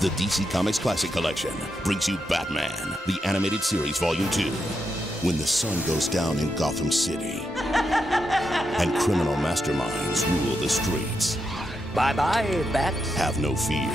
The DC Comics Classic Collection brings you Batman, the animated series, Volume 2. When the sun goes down in Gotham City and criminal masterminds rule the streets, Bye bye, Bat. have no fear.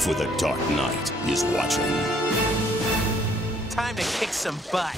For the Dark Knight is watching. Time to kick some butt.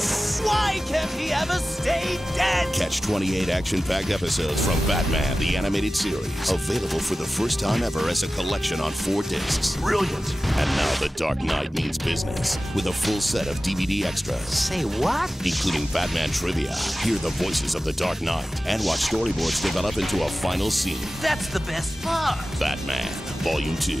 Why can't he ever stay dead? Catch 28 action packed episodes from Batman, the animated series, available for the first time ever as a collection on four discs. Brilliant. And now The Dark Knight means business with a full set of DVD extras. Say what? including Batman trivia. Hear the voices of the Dark Knight and watch storyboards develop into a final scene. That's the best part. Batman, Volume 2.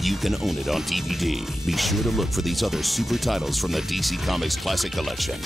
You can own it on DVD. Be sure to look for these other super titles from the DC Comics Classic Collection.